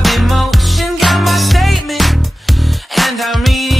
of emotion, got my statement, and I'm reading.